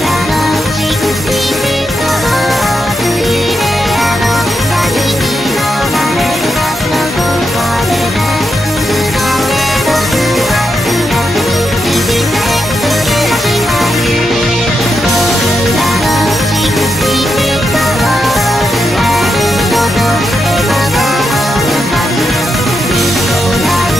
らの地図